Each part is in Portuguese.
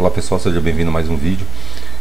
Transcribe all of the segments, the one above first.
Olá pessoal, seja bem-vindo a mais um vídeo.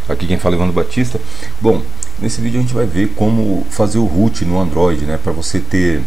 Aqui quem fala é Evandro Batista. Bom, nesse vídeo a gente vai ver como fazer o root no Android, né, para você ter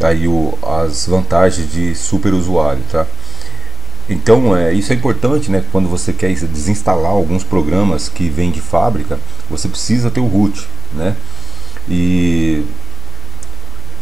aí o, as vantagens de super usuário, tá? Então, é, isso é importante, né? Quando você quer desinstalar alguns programas que vêm de fábrica, você precisa ter o root, né? E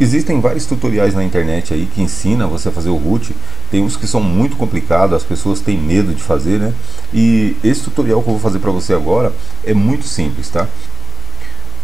Existem vários tutoriais na internet aí que ensina você a fazer o root. Tem uns que são muito complicados, as pessoas têm medo de fazer, né? E esse tutorial que eu vou fazer para você agora é muito simples, tá?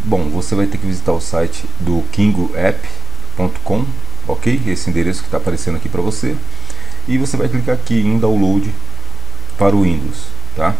Bom, você vai ter que visitar o site do kingoapp.com, ok? Esse endereço que está aparecendo aqui para você. E você vai clicar aqui em download para o Windows, tá?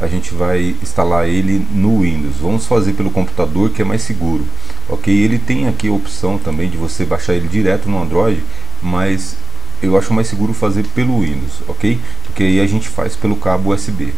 A gente vai instalar ele no Windows. Vamos fazer pelo computador que é mais seguro. Ok, ele tem aqui a opção também de você baixar ele direto no Android, mas eu acho mais seguro fazer pelo Windows, ok? Porque aí a gente faz pelo cabo USB.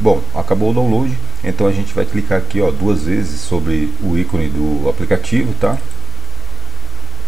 Bom, acabou o download, então a gente vai clicar aqui ó, duas vezes sobre o ícone do aplicativo, tá?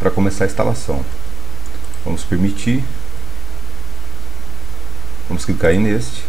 Para começar a instalação. Vamos permitir Vamos clicar aí neste,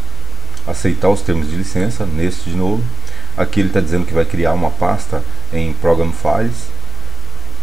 aceitar os termos de licença, neste de novo. Aqui ele está dizendo que vai criar uma pasta em Program Files,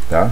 tá?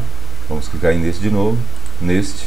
Vamos clicar aí neste de novo, neste,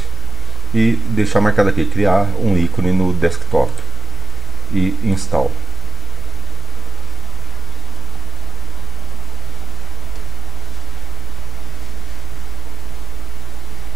e deixar marcado aqui, criar um ícone no desktop e install.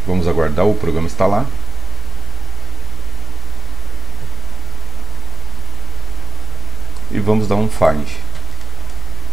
Vamos aguardar o programa instalar. E vamos dar um find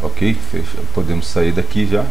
ok? Fecha. Podemos sair daqui já.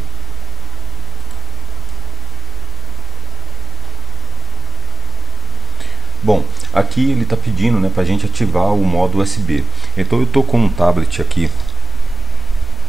Bom, aqui ele está pedindo né, para a gente ativar o modo USB. Então eu estou com um tablet aqui,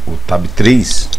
o Tab 3.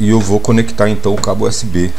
E eu vou conectar então o cabo USB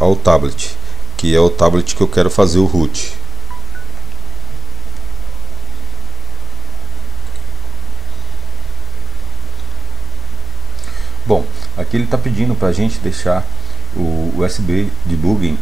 ao tablet que é o tablet que eu quero fazer o root. Bom, aqui ele está pedindo para a gente deixar o USB debugging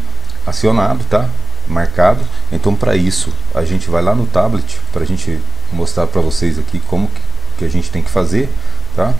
acionado, tá? Marcado. Então, para isso, a gente vai lá no tablet para a gente mostrar para vocês aqui como que, a gente tem que fazer, tá?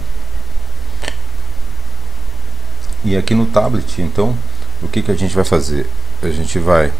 E aqui no tablet, então, o que que a gente vai fazer? A gente vai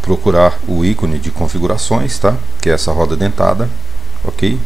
procurar o ícone de configurações, tá? Que é essa roda dentada, ok?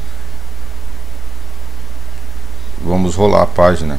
Vamos rolar a página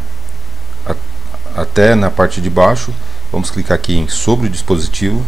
até na parte de baixo. Vamos clicar aqui em sobre o dispositivo,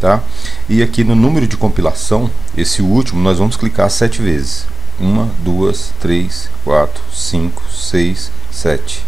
tá? E aqui no número de compilação, esse último, nós vamos clicar sete vezes. Uma, duas, três, quatro, cinco, seis, sete.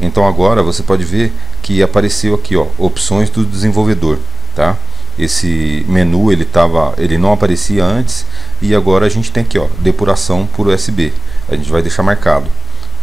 Então agora você pode ver que apareceu aqui, ó, opções do desenvolvedor, tá? Esse menu ele tava, ele não aparecia antes e agora a gente tem aqui, ó, depuração por USB. A gente vai deixar marcado,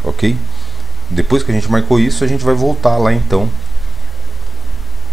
ok? Depois que a gente marcou isso, a gente vai voltar lá então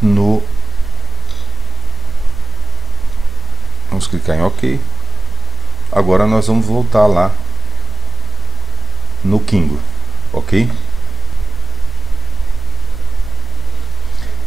no Vamos clicar em OK. Agora nós vamos voltar lá no Kingo, ok?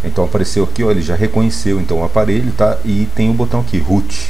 Então apareceu aqui, ó, ele já reconheceu então o aparelho, tá? E tem o botão aqui, root.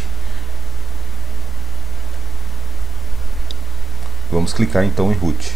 Vamos clicar então em root.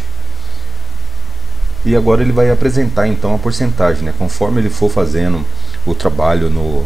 E agora ele vai apresentar então a porcentagem, né? Conforme ele for fazendo o trabalho no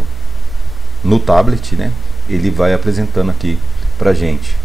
no tablet, né? Ele vai apresentando aqui pra gente.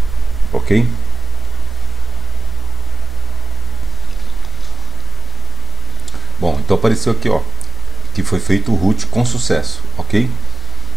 OK? Bom, então apareceu aqui, ó, que foi feito o root com sucesso, ok?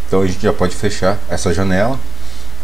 Então a gente já pode fechar essa janela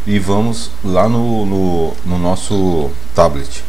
e vamos lá no, no, no nosso tablet.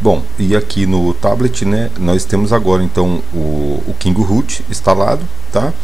Bom, e aqui no tablet, né, nós temos agora então o, o King Root instalado, tá?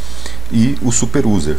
E o Super User,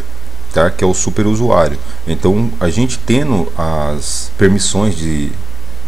tá? Que é o super usuário. Então, a gente tendo as permissões de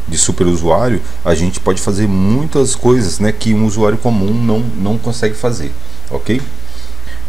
de super usuário, a gente pode fazer muitas coisas né, que um usuário comum não, não consegue fazer, ok?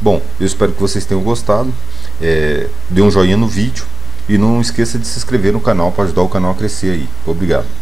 Bom, eu espero que vocês tenham gostado, é, dê um joinha no vídeo e não esqueça de se inscrever no canal para ajudar o canal a crescer aí. Obrigado.